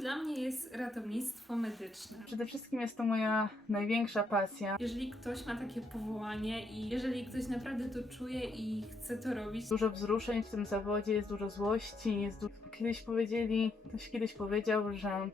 mnie jest ratownictwo medyczne. Przede wszystkim jest to moja największa pasja. Jeżeli ktoś ma takie powołanie i jeżeli ktoś naprawdę to czuje i chce to robić, Dużo wzruszeń w tym zawodzie, jest dużo złości. Jest du... Kiedyś powiedzieli, ktoś kiedyś powiedział, że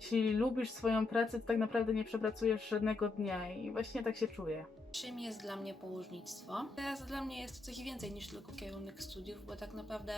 jeśli lubisz swoją pracę, to tak naprawdę nie przepracujesz żadnego dnia i właśnie tak się czuję. Czym jest dla mnie położnictwo? Teraz dla mnie jest to coś więcej niż tylko kierunek studiów, bo tak naprawdę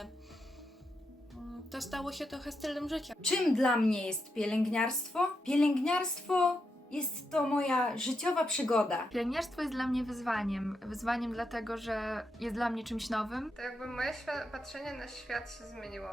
to stało się trochę stylem życia. Czym dla mnie jest pielęgniarstwo? Pielęgniarstwo jest to moja życiowa przygoda. Pielęgniarstwo jest dla mnie wyzwaniem. Wyzwaniem dlatego, że jest dla mnie czymś nowym. To jakby moje patrzenie na świat się zmieniło.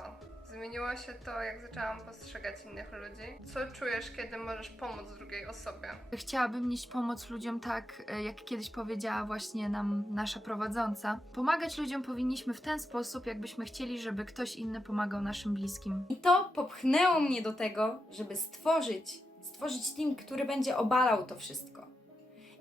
Zmieniło się to, jak zaczęłam postrzegać innych ludzi. Co czujesz, kiedy możesz pomóc drugiej osobie? Chciałabym nieść pomoc ludziom tak, e, jak kiedyś powiedziała właśnie nam nasza prowadząca. Pomagać ludziom powinniśmy w ten sposób, jakbyśmy chcieli, żeby ktoś inny pomagał naszym bliskim. I to popchnęło mnie do tego, żeby stworzyć, stworzyć team, który będzie obalał to wszystko.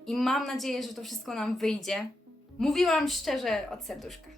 I mam nadzieję, że to wszystko nam wyjdzie. Mówiłam szczerze od serduszka.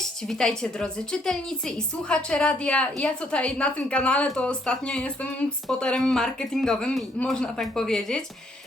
Cześć, witajcie drodzy czytelnicy i słuchacze radia. Ja tutaj na tym kanale to ostatnio jestem spoterem marketingowym, można tak powiedzieć.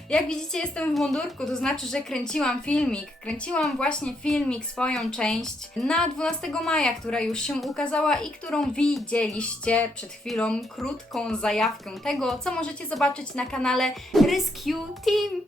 Jak widzicie, jestem w mundurku, to znaczy, że kręciłam filmik. Kręciłam właśnie filmik, swoją część na 12 maja, która już się ukazała i którą widzieliście przed chwilą. Krótką zajawkę tego, co możecie zobaczyć na kanale Rescue Team.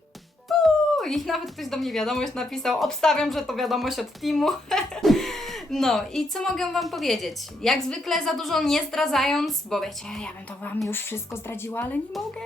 Uuu, I nawet ktoś do mnie wiadomość napisał. Obstawiam, że to wiadomość od teamu. No i co mogę Wam powiedzieć? Jak zwykle za dużo nie zdradzając, bo wiecie, ja bym to Wam już wszystko zdradziła, ale nie mogę.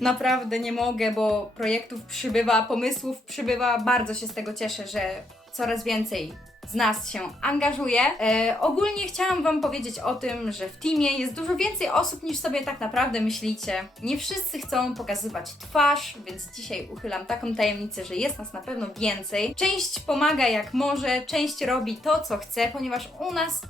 Naprawdę nie mogę, bo projektów przybywa, pomysłów przybywa. Bardzo się z tego cieszę, że coraz więcej z nas się angażuje. E, ogólnie chciałam Wam powiedzieć o tym, że w teamie jest dużo więcej osób niż sobie tak naprawdę myślicie. Nie wszyscy chcą pokazywać twarz, więc dzisiaj uchylam taką tajemnicę, że jest nas na pewno więcej. Część pomaga jak może, część robi to, co chce, ponieważ u nas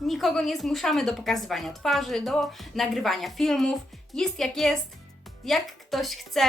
nikogo nie zmuszamy do pokazywania twarzy, do nagrywania filmów. Jest jak jest, jak ktoś chce,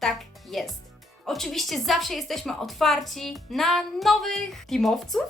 tak jest. Oczywiście zawsze jesteśmy otwarci na nowych teamowców,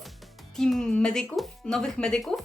team medyków, nowych medyków.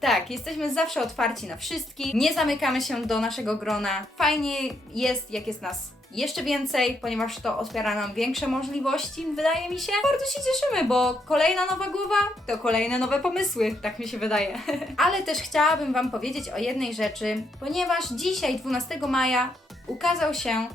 Tak, jesteśmy zawsze otwarci na wszystkich, nie zamykamy się do naszego grona. Fajnie jest, jak jest nas jeszcze więcej, ponieważ to otwiera nam większe możliwości, wydaje mi się. Bardzo się cieszymy, bo kolejna nowa głowa to kolejne nowe pomysły, tak mi się wydaje. Ale też chciałabym Wam powiedzieć o jednej rzeczy, ponieważ dzisiaj, 12 maja, ukazał się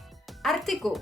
artykuł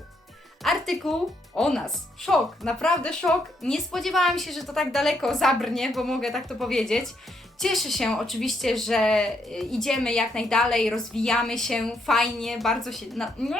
artykuł o nas. Szok, naprawdę szok. Nie spodziewałam się, że to tak daleko zabrnie, bo mogę tak to powiedzieć. Cieszę się oczywiście, że y, idziemy jak najdalej, rozwijamy się fajnie, bardzo się. No, no,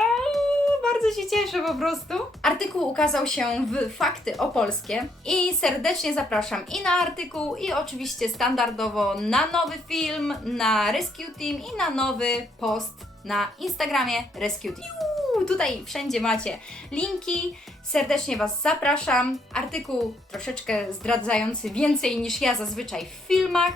bardzo się cieszę po prostu. Artykuł ukazał się w Fakty Opolskie i serdecznie zapraszam i na artykuł, i oczywiście standardowo na nowy film, na Rescue Team i na nowy post na Instagramie Rescue Team. Tutaj wszędzie macie linki. Serdecznie Was zapraszam. Artykuł troszeczkę zdradzający więcej niż ja zazwyczaj w filmach.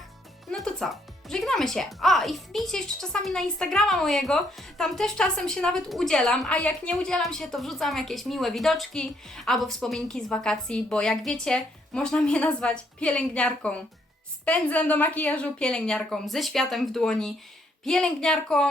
No to co? Żegnamy się. A, i wbijcie jeszcze czasami na Instagrama mojego. Tam też czasem się nawet udzielam, a jak nie udzielam się, to wrzucam jakieś miłe widoczki albo wspominki z wakacji, bo jak wiecie, można mnie nazwać pielęgniarką. Z do makijażu, pielęgniarką ze światem w dłoni, pielęgniarką,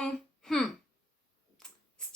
hmm,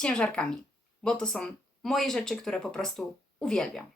ciężarkami, bo to są moje rzeczy, które po prostu uwielbiam.